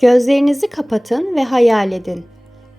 Gözlerinizi kapatın ve hayal edin.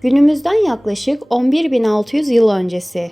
Günümüzden yaklaşık 11.600 yıl öncesi.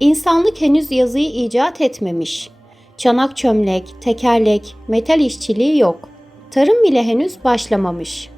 İnsanlık henüz yazıyı icat etmemiş. Çanak çömlek, tekerlek, metal işçiliği yok. Tarım bile henüz başlamamış.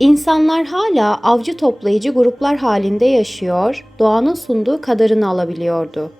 İnsanlar hala avcı toplayıcı gruplar halinde yaşıyor, doğanın sunduğu kadarını alabiliyordu.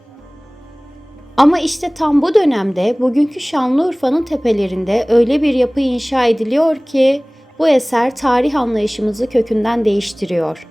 Ama işte tam bu dönemde bugünkü Şanlıurfa'nın tepelerinde öyle bir yapı inşa ediliyor ki bu eser tarih anlayışımızı kökünden değiştiriyor.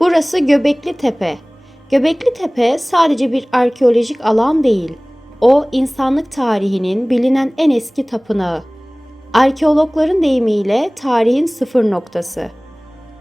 Burası Göbekli Tepe. Göbekli Tepe sadece bir arkeolojik alan değil. O insanlık tarihinin bilinen en eski tapınağı. Arkeologların deyimiyle tarihin sıfır noktası.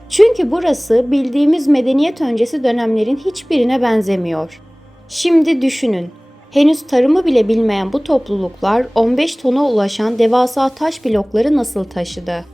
Çünkü burası bildiğimiz medeniyet öncesi dönemlerin hiçbirine benzemiyor. Şimdi düşünün. Henüz tarımı bile bilmeyen bu topluluklar 15 tona ulaşan devasa taş blokları nasıl taşıdı?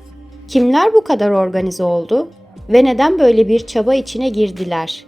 Kimler bu kadar organize oldu ve neden böyle bir çaba içine girdiler?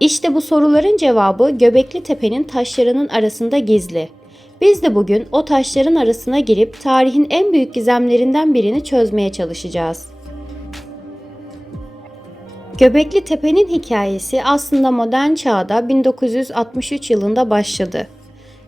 İşte bu soruların cevabı Göbekli Tepe'nin taşlarının arasında gizli. Biz de bugün o taşların arasına girip tarihin en büyük gizemlerinden birini çözmeye çalışacağız. Göbekli Tepe'nin hikayesi aslında modern çağda 1963 yılında başladı.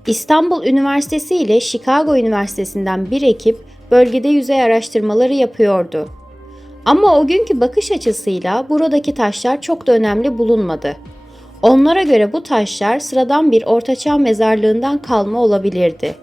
İstanbul Üniversitesi ile Chicago Üniversitesi'nden bir ekip bölgede yüzey araştırmaları yapıyordu. Ama o günkü bakış açısıyla buradaki taşlar çok da önemli bulunmadı. Onlara göre bu taşlar sıradan bir ortaçağ mezarlığından kalma olabilirdi.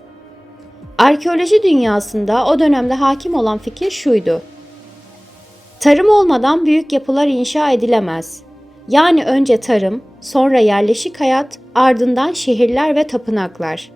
Arkeoloji dünyasında o dönemde hakim olan fikir şuydu. Tarım olmadan büyük yapılar inşa edilemez. Yani önce tarım, sonra yerleşik hayat, ardından şehirler ve tapınaklar.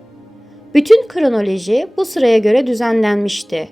Bütün kronoloji bu sıraya göre düzenlenmişti.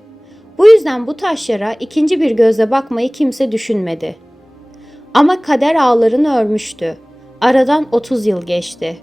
Bu yüzden bu taşlara ikinci bir gözle bakmayı kimse düşünmedi. Ama kader ağlarını örmüştü. Aradan 30 yıl geçti.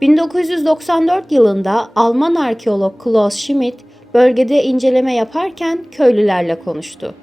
1994 yılında Alman arkeolog Klaus Schmidt bölgede inceleme yaparken köylülerle konuştu.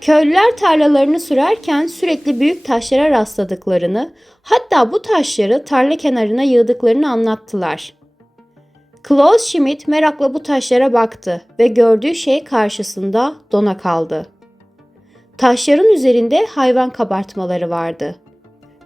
Köylüler tarlalarını sürerken sürekli büyük taşlara rastladıklarını, hatta bu taşları tarla kenarına yığdıklarını anlattılar. Klaus Schmidt merakla bu taşlara baktı ve gördüğü şey karşısında dona kaldı. Taşların üzerinde hayvan kabartmaları vardı.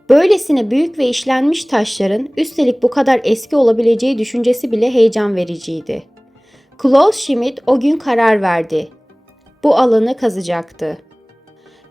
Böylesine büyük ve işlenmiş taşların üstelik bu kadar eski olabileceği düşüncesi bile heyecan vericiydi. Klaus Schmidt o gün karar verdi. Bu alanı kazacaktı.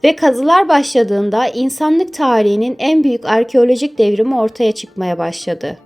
Ve kazılar başladığında insanlık tarihinin en büyük arkeolojik devrimi ortaya çıkmaya başladı.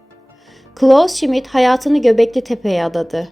Klaus Schmidt hayatını Göbekli Tepe'ye adadı.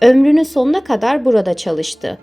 Ömrünün sonuna kadar burada çalıştı.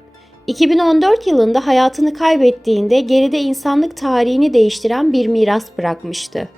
2014 yılında hayatını kaybettiğinde geride insanlık tarihini değiştiren bir miras bırakmıştı.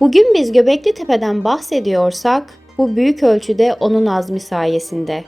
Bugün biz Göbekli Tepe'den bahsediyorsak bu büyük ölçüde onun azmi sayesinde.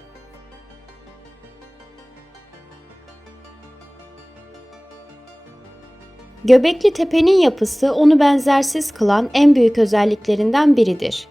Göbekli Tepe'nin yapısı onu benzersiz kılan en büyük özelliklerinden biridir.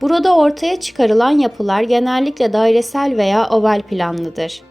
Burada ortaya çıkarılan yapılar genellikle dairesel veya oval planlıdır.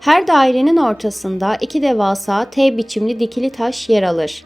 Her dairenin ortasında iki devasa T biçimli dikili taş yer alır.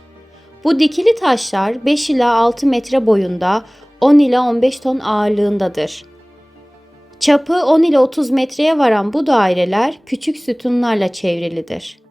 Bu dikili taşlar 5 ila 6 metre boyunda, 10 ila 15 ton ağırlığındadır. Çapı 10 ila 30 metreye varan bu daireler küçük sütunlarla çevrilidir.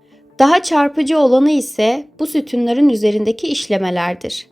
Daha çarpıcı olanı ise bu sütunların üzerindeki işlemelerdir.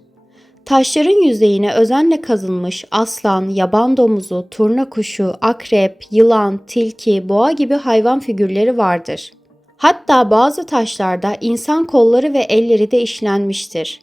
Taşların yüzeyine özenle kazınmış aslan, yaban domuzu, turna kuşu, akrep, yılan, tilki, boğa gibi hayvan figürleri vardır. Hatta bazı taşlarda insan kolları ve elleri de işlenmiştir.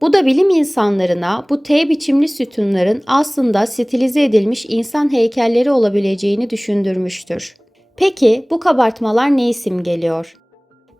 Bu da bilim insanlarına bu T biçimli sütunların aslında stilize edilmiş insan heykelleri olabileceğini düşündürmüştür. Peki bu kabartmalar ne isim geliyor?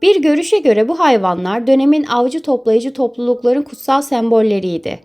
Bir görüşe göre bu hayvanlar dönemin avcı toplayıcı toplulukların kutsal sembolleriydi.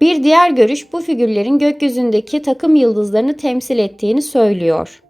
Bir diğer görüş bu figürlerin gökyüzündeki takım yıldızlarını temsil ettiğini söylüyor.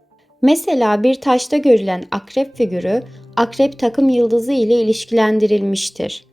Mesela bir taşta görülen akrep figürü akrep takım yıldızı ile ilişkilendirilmiştir.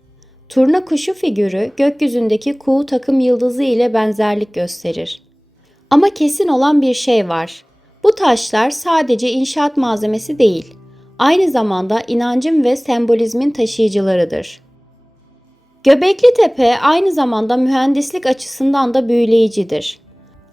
Turna kuşu figürü gökyüzündeki kuğu takım yıldızı ile benzerlik gösterir. Ama kesin olan bir şey var. Bu taşlar sadece inşaat malzemesi değil, aynı zamanda inancın ve sembolizmin taşıyıcılarıdır. Göbekli Tepe aynı zamanda mühendislik açısından da büyüleyicidir.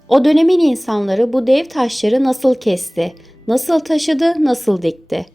O dönemin insanları bu dev taşları nasıl kesti, nasıl taşıdı, nasıl dikti?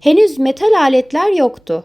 Henüz metal aletler yoktu.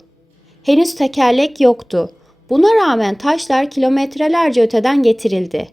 Henüz tekerlek yoktu. Buna rağmen taşlar kilometrelerce öteden getirildi.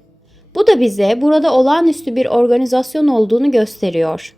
Bu da bize burada olağanüstü bir organizasyon olduğunu gösteriyor.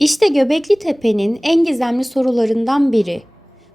İşte Göbekli Tepe'nin en gizemli sorularından biri.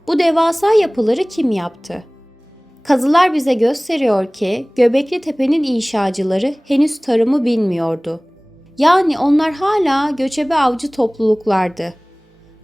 Bu devasa yapıları kim yaptı? Kazılar bize gösteriyor ki Göbekli Tepe'nin inşacıları henüz tarımı bilmiyordu. Yani onlar hala göçebe avcı topluluklardı.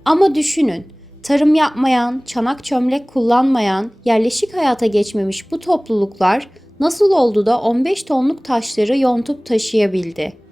Ama düşünün, tarım yapmayan, çanak çömlek kullanmayan, yerleşik hayata geçmemiş bu topluluklar nasıl oldu da 15 tonluk taşları yontup taşıyabildi?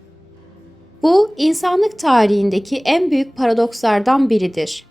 Bu insanlık tarihindeki en büyük paradokslardan biridir.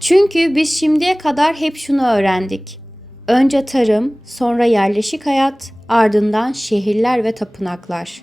Çünkü biz şimdiye kadar hep şunu öğrendik. Önce tarım, sonra yerleşik hayat, ardından şehirler ve tapınaklar.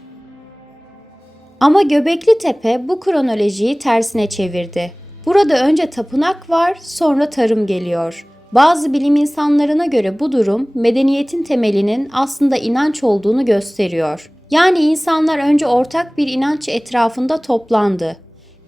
Ama Göbekli Tepe bu kronolojiyi tersine çevirdi. Burada önce tapınak var, sonra tarım geliyor. Bazı bilim insanlarına göre bu durum medeniyetin temelinin aslında inanç olduğunu gösteriyor. Yani insanlar önce ortak bir inanç etrafında toplandı.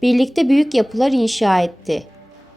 Birlikte büyük yapılar inşa etti.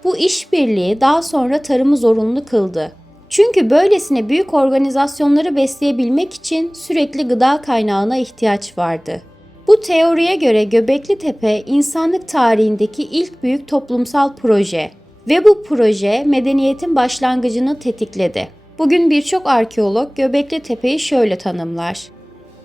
Bu işbirliği daha sonra tarımı zorunlu kıldı. Çünkü böylesine büyük organizasyonları besleyebilmek için sürekli gıda kaynağına ihtiyaç vardı. Bu teoriye göre Göbekli Tepe insanlık tarihindeki ilk büyük toplumsal proje ve bu proje medeniyetin başlangıcını tetikledi. Bugün birçok arkeolog Göbekli Tepe'yi şöyle tanımlar.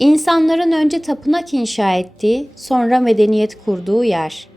İnsanların önce tapınak inşa ettiği, sonra medeniyet kurduğu yer.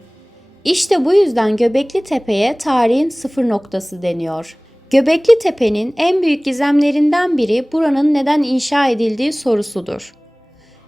İşte bu yüzden Göbekli Tepe'ye tarihin sıfır noktası deniyor. Göbekli Tepe'nin en büyük gizemlerinden biri buranın neden inşa edildiği sorusudur.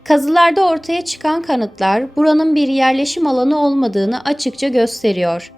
Kazılarda ortaya çıkan kanıtlar buranın bir yerleşim alanı olmadığını açıkça gösteriyor.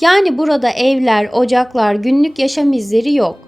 Yani burada evler, ocaklar, günlük yaşam izleri yok.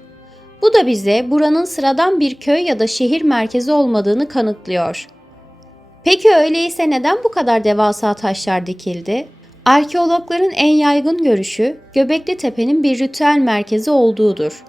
Bu da bize buranın sıradan bir köy ya da şehir merkezi olmadığını kanıtlıyor. Peki öyleyse neden bu kadar devasa taşlar dikildi? Arkeologların en yaygın görüşü Göbekli Tepe'nin bir ritüel merkezi olduğudur.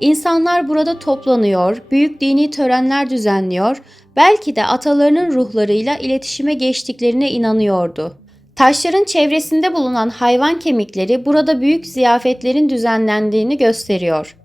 İnsanlar burada toplanıyor, büyük dini törenler düzenliyor, belki de atalarının ruhlarıyla iletişime geçtiklerine inanıyordu. Taşların çevresinde bulunan hayvan kemikleri burada büyük ziyafetlerin düzenlendiğini gösteriyor.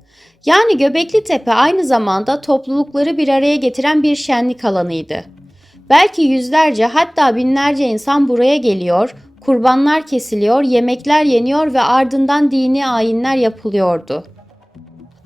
Yani Göbekli Tepe aynı zamanda toplulukları bir araya getiren bir şenlik alanıydı. Belki yüzlerce hatta binlerce insan buraya geliyor, kurbanlar kesiliyor, yemekler yeniyor ve ardından dini ayinler yapılıyordu.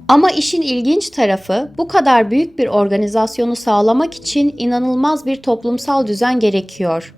Ama işin ilginç tarafı bu kadar büyük bir organizasyonu sağlamak için inanılmaz bir toplumsal düzen gerekiyor.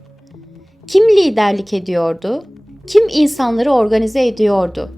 Kim liderlik ediyordu? Kim insanları organize ediyordu?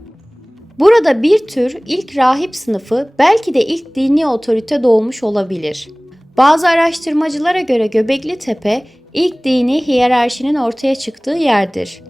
Burada bir tür ilk rahip sınıfı belki de ilk dini otorite doğmuş olabilir. Bazı araştırmacılara göre Göbekli Tepe ilk dini hiyerarşinin ortaya çıktığı yerdir.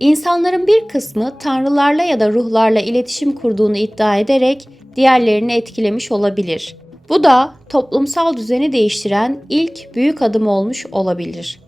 İnsanların bir kısmı tanrılarla ya da ruhlarla iletişim kurduğunu iddia ederek diğerlerini etkilemiş olabilir. Bu da toplumsal düzeni değiştiren ilk büyük adım olmuş olabilir.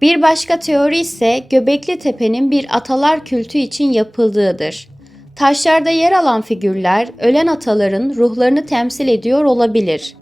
Bir başka teori ise Göbekli Tepe'nin bir atalar kültü için yapıldığıdır. Taşlarda yer alan figürler ölen ataların ruhlarını temsil ediyor olabilir.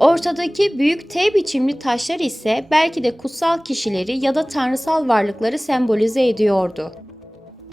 Ortadaki büyük T biçimli taşlar ise belki de kutsal kişileri ya da tanrısal varlıkları sembolize ediyordu.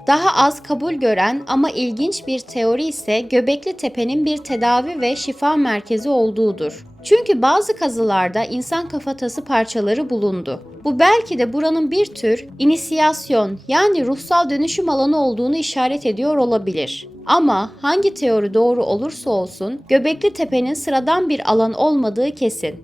Daha az kabul gören ama ilginç bir teori ise Göbekli Tepe'nin bir tedavi ve şifa merkezi olduğudur. Çünkü bazı kazılarda insan kafatası parçaları bulundu. Bu belki de buranın bir tür inisiyasyon yani ruhsal dönüşüm alanı olduğunu işaret ediyor olabilir. Ama hangi teori doğru olursa olsun Göbekli Tepe'nin sıradan bir alan olmadığı kesin.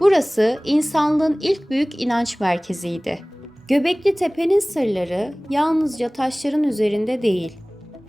Burası insanlığın ilk büyük inanç merkeziydi. Göbekli Tepe'nin sırları yalnızca taşların üzerinde değil,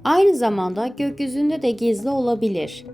aynı zamanda gökyüzünde de gizli olabilir.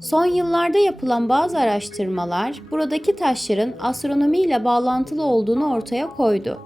Son yıllarda yapılan bazı araştırmalar buradaki taşların astronomiyle bağlantılı olduğunu ortaya koydu.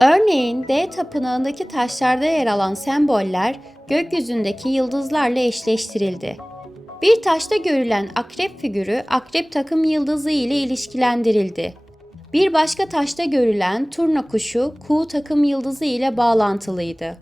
Örneğin D tapınağındaki taşlarda yer alan semboller gökyüzündeki yıldızlarla eşleştirildi. Bir taşta görülen akrep figürü akrep takım yıldızı ile ilişkilendirildi. Bir başka taşta görülen turna kuşu kuğu takım yıldızı ile bağlantılıydı.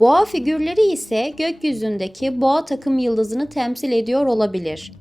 Boğa figürleri ise gökyüzündeki boğa takım yıldızını temsil ediyor olabilir.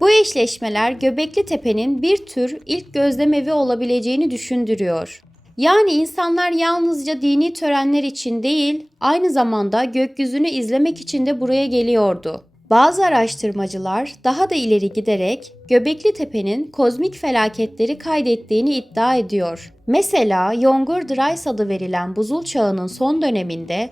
Bu eşleşmeler Göbekli Tepe'nin bir tür ilk gözlemevi olabileceğini düşündürüyor. Yani insanlar yalnızca dini törenler için değil, aynı zamanda gökyüzünü izlemek için de buraya geliyordu. Bazı araştırmacılar daha da ileri giderek Göbekli Tepe'nin kozmik felaketleri kaydettiğini iddia ediyor. Mesela Yongur Dries adı verilen buzul çağının son döneminde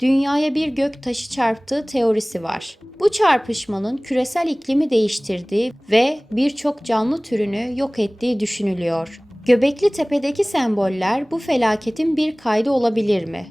dünyaya bir gök taşı çarptığı teorisi var. Bu çarpışmanın küresel iklimi değiştirdiği ve birçok canlı türünü yok ettiği düşünülüyor. Göbekli Tepe'deki semboller bu felaketin bir kaydı olabilir mi?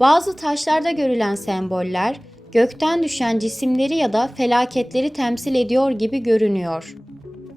Bazı taşlarda görülen semboller gökten düşen cisimleri ya da felaketleri temsil ediyor gibi görünüyor.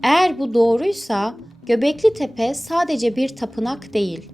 Eğer bu doğruysa Göbekli Tepe sadece bir tapınak değil.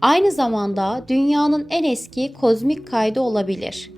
Aynı zamanda dünyanın en eski kozmik kaydı olabilir.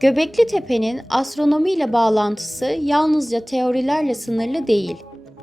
Göbekli Tepe'nin astronomiyle bağlantısı yalnızca teorilerle sınırlı değil.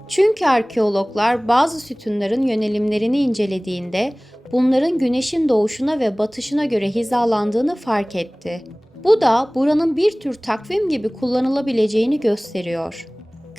Çünkü arkeologlar bazı sütunların yönelimlerini incelediğinde bunların güneşin doğuşuna ve batışına göre hizalandığını fark etti. Bu da buranın bir tür takvim gibi kullanılabileceğini gösteriyor.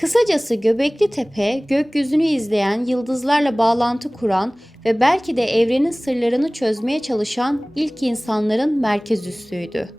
Kısacası Göbekli Tepe, gökyüzünü izleyen, yıldızlarla bağlantı kuran ve belki de evrenin sırlarını çözmeye çalışan ilk insanların merkez üssüydü.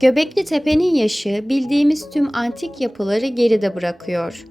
Göbekli Tepe'nin yaşı bildiğimiz tüm antik yapıları geride bırakıyor.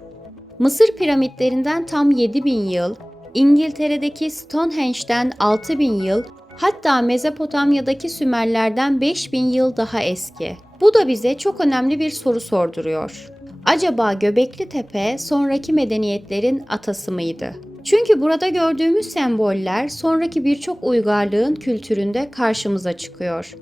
Mısır piramitlerinden tam 7000 yıl, İngiltere'deki Stonehenge'den 6000 yıl, hatta Mezopotamya'daki Sümerlerden 5000 yıl daha eski. Bu da bize çok önemli bir soru sorduruyor. Acaba Göbekli Tepe sonraki medeniyetlerin atası mıydı? Çünkü burada gördüğümüz semboller sonraki birçok uygarlığın kültüründe karşımıza çıkıyor.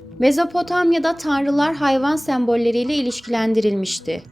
Mezopotamya'da tanrılar hayvan sembolleriyle ilişkilendirilmişti.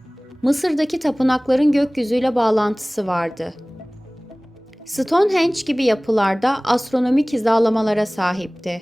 Mısır'daki tapınakların gökyüzüyle bağlantısı vardı. Stonehenge gibi yapılarda astronomik hizalamalara sahipti.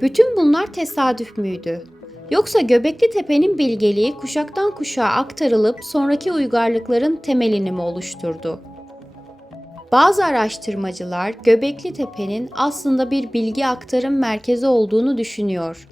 Bütün bunlar tesadüf müydü? Yoksa Göbekli Tepe'nin bilgeliği kuşaktan kuşağa aktarılıp sonraki uygarlıkların temelini mi oluşturdu? Bazı araştırmacılar Göbekli Tepe'nin aslında bir bilgi aktarım merkezi olduğunu düşünüyor.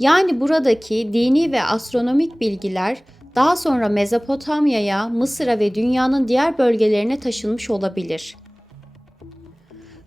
Yani buradaki dini ve astronomik bilgiler daha sonra Mezopotamya'ya, Mısır'a ve dünyanın diğer bölgelerine taşınmış olabilir.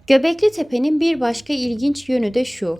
Göbekli Tepe'nin bir başka ilginç yönü de şu.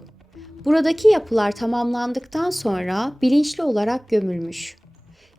Buradaki yapılar tamamlandıktan sonra bilinçli olarak gömülmüş.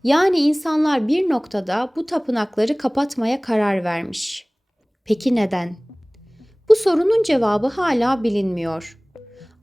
Yani insanlar bir noktada bu tapınakları kapatmaya karar vermiş. Peki neden? Bu sorunun cevabı hala bilinmiyor.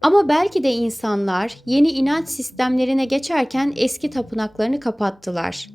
Ama belki de insanlar yeni inanç sistemlerine geçerken eski tapınaklarını kapattılar.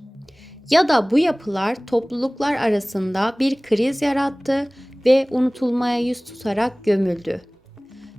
Ya da bu yapılar topluluklar arasında bir kriz yarattı ve unutulmaya yüz tutarak gömüldü.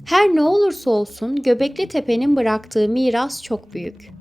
Her ne olursa olsun Göbekli Tepe'nin bıraktığı miras çok büyük.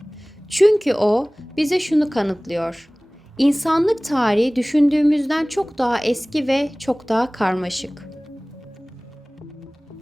Çünkü o bize şunu kanıtlıyor. İnsanlık tarihi düşündüğümüzden çok daha eski ve çok daha karmaşık.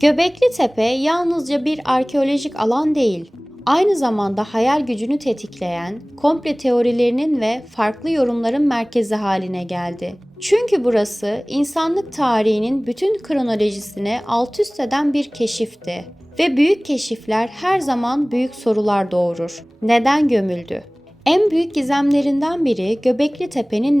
Göbekli Tepe yalnızca bir arkeolojik alan değil, aynı zamanda hayal gücünü tetikleyen, komple teorilerinin ve farklı yorumların merkezi haline geldi. Çünkü burası insanlık tarihinin bütün kronolojisine alt üst eden bir keşifti. Ve büyük keşifler her zaman büyük sorular doğurur. Neden gömüldü? En büyük gizemlerinden biri Göbekli Tepe'nin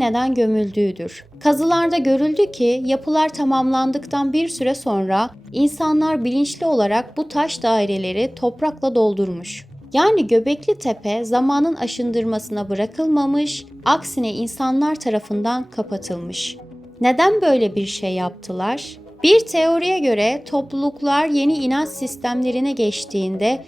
neden gömüldüğüdür. Kazılarda görüldü ki yapılar tamamlandıktan bir süre sonra insanlar bilinçli olarak bu taş daireleri toprakla doldurmuş. Yani Göbekli Tepe zamanın aşındırmasına bırakılmamış, aksine insanlar tarafından kapatılmış. Neden böyle bir şey yaptılar? Bir teoriye göre topluluklar yeni inanç sistemlerine geçtiğinde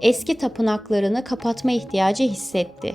eski tapınaklarını kapatma ihtiyacı hissetti.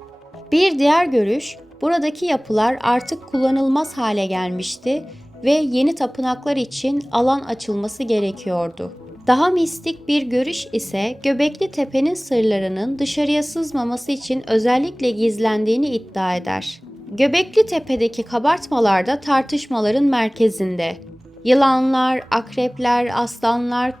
Bir diğer görüş, buradaki yapılar artık kullanılmaz hale gelmişti ve yeni tapınaklar için alan açılması gerekiyordu. Daha mistik bir görüş ise Göbekli Tepe'nin sırlarının dışarıya sızmaması için özellikle gizlendiğini iddia eder. Göbekli Tepe'deki kabartmalarda tartışmaların merkezinde. Yılanlar, akrepler, aslanlar,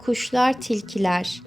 kuşlar, tilkiler.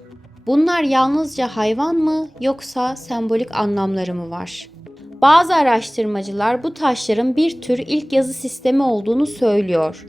Bunlar yalnızca hayvan mı yoksa sembolik anlamları mı var? Bazı araştırmacılar bu taşların bir tür ilk yazı sistemi olduğunu söylüyor.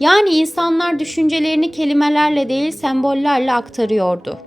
Yani insanlar düşüncelerini kelimelerle değil sembollerle aktarıyordu.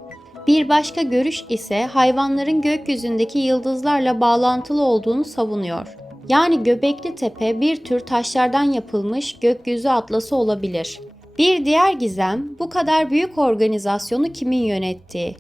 Bir başka görüş ise hayvanların gökyüzündeki yıldızlarla bağlantılı olduğunu savunuyor. Yani Göbekli Tepe bir tür taşlardan yapılmış gökyüzü atlası olabilir. Bir diğer gizem bu kadar büyük organizasyonu kimin yönettiği.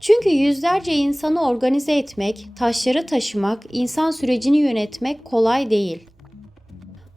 Çünkü yüzlerce insanı organize etmek, taşları taşımak, insan sürecini yönetmek kolay değil.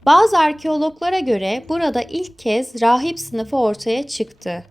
Bazı arkeologlara göre burada ilk kez rahip sınıfı ortaya çıktı.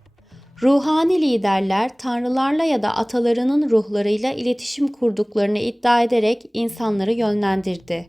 Ruhani liderler tanrılarla ya da atalarının ruhlarıyla iletişim kurduklarını iddia ederek insanları yönlendirdi.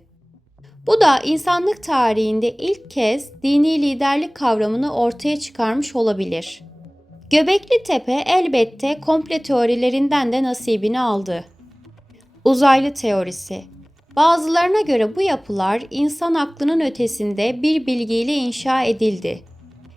Bu da insanlık tarihinde ilk kez dini liderlik kavramını ortaya çıkarmış olabilir. Göbekli Tepe elbette komple teorilerinden de nasibini aldı. Uzaylı teorisi Bazılarına göre bu yapılar insan aklının ötesinde bir bilgiyle inşa edildi.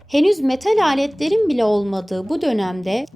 Henüz metal aletlerin bile olmadığı bu dönemde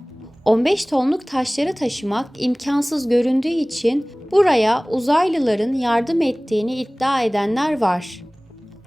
15 tonluk taşları taşımak imkansız göründüğü için buraya uzaylıların yardım ettiğini iddia edenler var.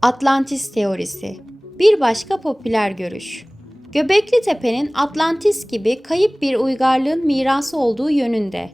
Atlantis teorisi bir başka popüler görüş. Göbekli Tepe'nin Atlantis gibi kayıp bir uygarlığın mirası olduğu yönünde.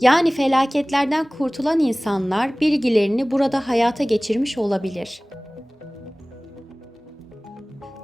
Yani felaketlerden kurtulan insanlar bilgilerini burada hayata geçirmiş olabilir.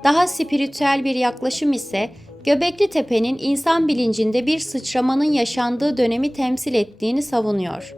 Daha spiritüel bir yaklaşım ise Göbekli Tepe'nin insan bilincinde bir sıçramanın yaşandığı dönemi temsil ettiğini savunuyor.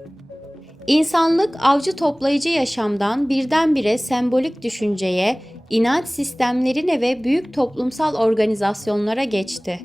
İnsanlık avcı toplayıcı yaşamdan birdenbire sembolik düşünceye, inanç sistemlerine ve büyük toplumsal organizasyonlara geçti.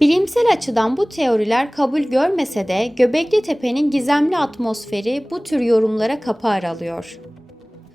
Bilimsel açıdan bu teoriler kabul görmese de Göbekli Tepe'nin gizemli atmosferi bu tür yorumlara kapı aralıyor.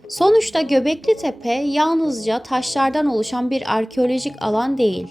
Sonuçta Göbekli Tepe yalnızca taşlardan oluşan bir arkeolojik alan değil.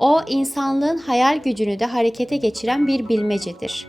O insanlığın hayal gücünü de harekete geçiren bir bilmecedir.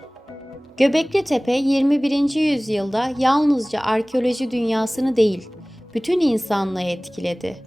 Göbekli Tepe 21. yüzyılda yalnızca arkeoloji dünyasını değil, bütün insanlığı etkiledi.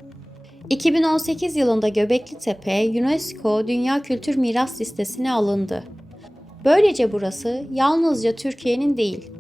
2018 yılında Göbekli Tepe UNESCO Dünya Kültür Miras Listesi'ne alındı. Böylece burası yalnızca Türkiye'nin değil,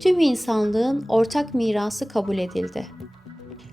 tüm insanlığın ortak mirası kabul edildi.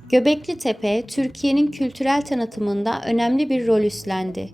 Göbekli Tepe, Türkiye'nin kültürel tanıtımında önemli bir rol üstlendi.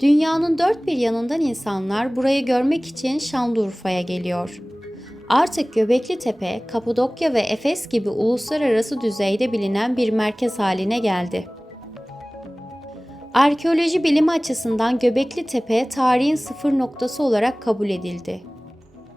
Dünyanın dört bir yanından insanlar burayı görmek için Şanlıurfa'ya geliyor. Artık Göbekli Tepe, Kapadokya ve Efes gibi uluslararası düzeyde bilinen bir merkez haline geldi. Arkeoloji bilimi açısından Göbekli Tepe tarihin sıfır noktası olarak kabul edildi.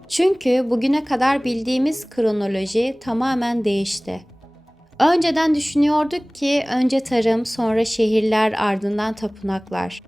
Çünkü bugüne kadar bildiğimiz kronoloji tamamen değişti. Önceden düşünüyorduk ki önce tarım, sonra şehirler, ardından tapınaklar.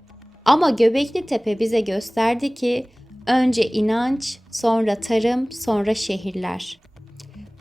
Ama Göbekli Tepe bize gösterdi ki önce inanç, sonra tarım, sonra şehirler.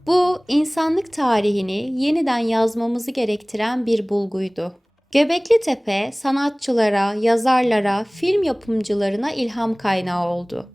Bu insanlık tarihini yeniden yazmamızı gerektiren bir bulguydu. Göbekli Tepe sanatçılara, yazarlara, film yapımcılarına ilham kaynağı oldu.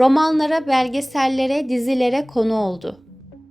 Romanlara, belgesellere, dizilere konu oldu.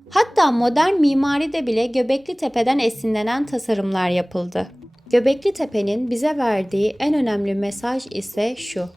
Hatta modern mimaride bile Göbekli Tepe'den esinlenen tasarımlar yapıldı. Göbekli Tepe'nin bize verdiği en önemli mesaj ise şu.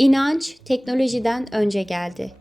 İnanç teknolojiden önce geldi.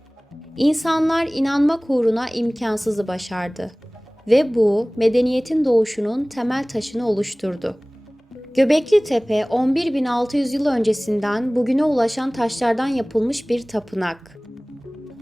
İnsanlar inanmak uğruna imkansızı başardı ve bu medeniyetin doğuşunun temel taşını oluşturdu. Göbekli Tepe 11.600 yıl öncesinden bugüne ulaşan taşlardan yapılmış bir tapınak.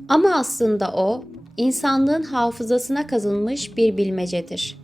Ama aslında o insanlığın hafızasına kazınmış bir bilmecedir.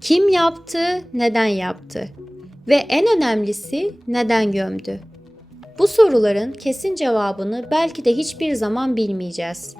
Kim yaptı, neden yaptı ve en önemlisi neden gömdü? Bu soruların kesin cevabını belki de hiçbir zaman bilmeyeceğiz.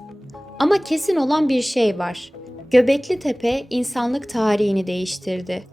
Ama kesin olan bir şey var. Göbekli Tepe insanlık tarihini değiştirdi.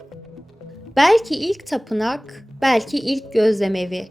Belki ilk tapınak, belki ilk gözlemevi,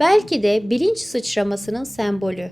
belki de bilinç sıçramasının sembolü.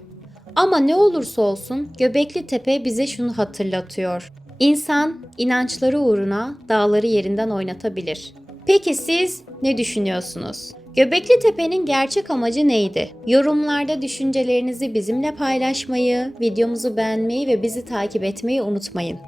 Ama ne olursa olsun Göbekli Tepe bize şunu hatırlatıyor. İnsan inançları uğruna dağları yerinden oynatabilir. Peki siz ne düşünüyorsunuz? Göbekli Tepe'nin gerçek amacı neydi? Yorumlarda düşüncelerinizi bizimle paylaşmayı, videomuzu beğenmeyi ve bizi takip etmeyi unutmayın.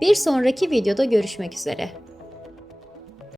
Bir sonraki videoda görüşmek üzere.